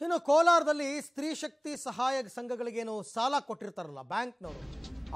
ಇನ್ನು ಕೋಲಾರದಲ್ಲಿ ಸ್ತ್ರೀ ಶಕ್ತಿ ಸಹಾಯ ಸಂಘಗಳಿಗೇನು ಸಾಲ ಕೊಟ್ಟಿರ್ತಾರಲ್ಲ ಬ್ಯಾಂಕ್ನವರು,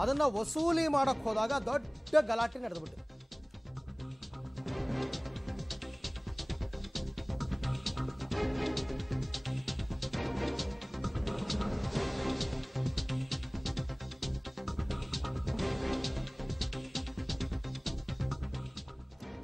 ಅದನ್ನು ವಸೂಲಿ ಮಾಡಕ್ಕೆ ಹೋದಾಗ ದೊಡ್ಡ ಗಲಾಟೆ ನಡೆದುಬಿಟ್ಟಿದೆ.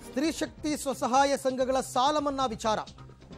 ಸ್ತ್ರೀ ಶಕ್ತಿ ಸ್ವಸಹಾಯ ಸಂಘಗಳ ಸಾಲ ಮನ್ನಾ ವಿಚಾರ.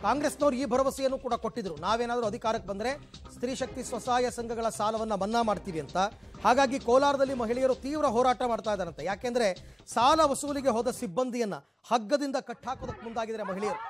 ಕಾಂಗ್ರೆಸ್ನವರು ಈ ಭರವಸೆಯನ್ನು ಕೂಡ ಕೊಟ್ಟಿದ್ರು. ನಾವೇನಾದರೂ ಅಧಿಕಾರಕ್ಕೆ ಬಂದರೆ ಸ್ತ್ರೀ ಶಕ್ತಿ ಸ್ವಸಹಾಯ ಸಂಘಗಳ ಸಾಲವನ್ನು ಮನ್ನಾ ಮಾಡ್ತೀವಿ ಅಂತ. ಹಾಗಾಗಿ ಕೋಲಾರದಲ್ಲಿ ಮಹಿಳೆಯರು ತೀವ್ರ ಹೋರಾಟ ಮಾಡ್ತಾ ಇದ್ದಾರಂತೆ. ಯಾಕೆಂದರೆ ಸಾಲ ವಸೂಲಿಗೆ ಹೋದ ಸಿಬ್ಬಂದಿಯನ್ನ ಹಗ್ಗದಿಂದ ಕಟ್ಟಾಕೋದಕ್ಕೆ ಮುಂದಾಗಿದ್ದಾರೆ ಮಹಿಳೆಯರು.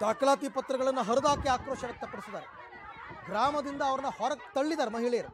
ದಾಖಲಾತಿ ಪತ್ರಗಳನ್ನು ಹರಿದಾಕಿ ಆಕ್ರೋಶ ವ್ಯಕ್ತಪಡಿಸಿದ್ದಾರೆ. ಗ್ರಾಮದಿಂದ ಅವ್ರನ್ನ ಹೊರಗೆ ತಳ್ಳಿದ್ದಾರೆ ಮಹಿಳೆಯರು.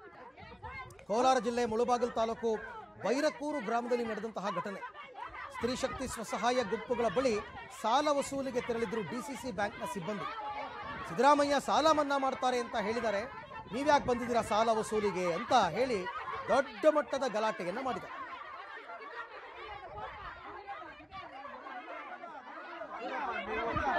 ಕೋಲಾರ ಜಿಲ್ಲೆ ಮುಳುಬಾಗಿಲು ತಾಲೂಕು ಬೈರಕೂರು ಗ್ರಾಮದಲ್ಲಿ ನಡೆದಂತಹ ಘಟನೆ. ಸ್ತ್ರೀ ಶಕ್ತಿ ಸ್ವಸಹಾಯ ಗುಂಪುಗಳ ಬಳಿ ಸಾಲ ವಸೂಲಿಗೆ ತೆರಳಿದ್ರು ಡಿಸಿಸಿ ಬ್ಯಾಂಕ್ನ ಸಿಬ್ಬಂದಿ. ಸಿದ್ದರಾಮಯ್ಯ ಸಾಲ ಮನ್ನಾ ಮಾಡ್ತಾರೆ ಅಂತ ಹೇಳಿದ್ದಾರೆ ನೀವ್ಯಾಕೆ ಬಂದಿದ್ದೀರಾ ಸಾಲ ವಸೂಲಿಗೆ ಅಂತ ಹೇಳಿ ದೊಡ್ಡ ಮಟ್ಟದ ಗಲಾಟೆಯನ್ನು ಮಾಡಿದೆ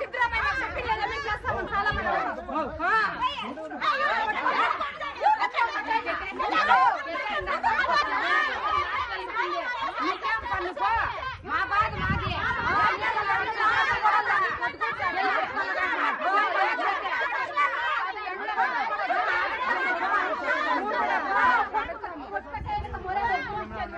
ಸಿದ್ದರಾಮಯ್ಯ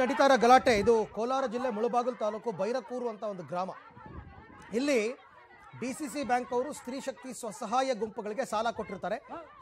ನಡೀತಾ ಇರೋ ಗಲಾಟೆ, ಇದು ಕೋಲಾರ ಜಿಲ್ಲೆ ಮುಳುಬಾಗಿಲು ತಾಲೂಕು ಬೈರಕೂರು ಅಂತ ಒಂದು ಗ್ರಾಮ. ಇಲ್ಲಿ ಡಿ ಸಿ ಸಿ ಬ್ಯಾಂಕ್ ಅವರು ಸ್ತ್ರೀ ಶಕ್ತಿ ಸ್ವಸಹಾಯ ಗುಂಪುಗಳಿಗೆ ಸಾಲ ಕೊಟ್ಟಿರ್ತಾರೆ.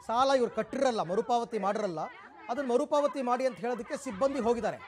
ಸಾಲ ಇವರು ಕಟ್ಟಿರಲ್ಲ, ಮರುಪಾವತಿ ಮಾಡಿರಲ್ಲ. ಅದನ್ನ ಮರುಪಾವತಿ ಮಾಡಿ ಅಂತ ಹೇಳೋದಕ್ಕೆ ಸಿಬ್ಬಂದಿ ಹೋಗಿದ್ದಾರೆ.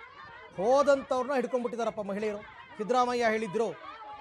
ಹೋದಂಥವ್ರನ್ನ ಹಿಡ್ಕೊಂಡ್ಬಿಟ್ಟಿದ್ದಾರಪ್ಪ ಮಹಿಳೆಯರು. ಸಿದ್ದರಾಮಯ್ಯ ಹೇಳಿದ್ರು,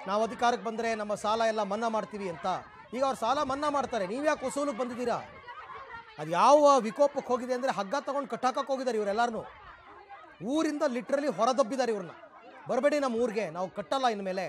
ನಾವು ಅಧಿಕಾರಕ್ಕೆ ಬಂದರೆ ನಮ್ಮ ಸಾಲ ಎಲ್ಲ ಮನ್ನಾ ಮಾಡ್ತೀವಿ ಅಂತ. ಈಗ ಅವ್ರು ಸಾಲ ಮನ್ನಾ ಮಾಡ್ತಾರೆ. ನೀವ್ಯಾಕೆ ವಸೂಲಿಗೆ ಬಂದಿದ್ದೀರಾ? ಅದು ಯಾವ ವಿಕೋಪಕ್ಕೆ ಹೋಗಿದೆ ಅಂದರೆ ಹಗ್ಗ ತಗೊಂಡು ಕಟ್ಟಾಕಕ್ಕೆ ಹೋಗಿದ್ದಾರೆ ಇವರೆಲ್ಲರೂ ಊರಿಂದ ಲಿಟ್ರಲಿ ಹೊರದಬ್ಬಿದ್ದಾರೆ ಇವ್ರನ್ನ. ಬರಬೇಡಿ ನಮ್ಮ ಊರಿಗೆ, ನಾವು ಕಟ್ಟಲ್ಲ ಇನ್ಮೇಲೆ.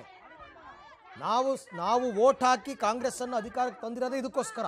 ನಾವು ನಾವು ವೋಟ್ ಹಾಕಿ ಕಾಂಗ್ರೆಸ್ಸನ್ನು ಅಧಿಕಾರಕ್ಕೆ ತಂದಿರೋದೇ ಇದಕ್ಕೋಸ್ಕರ.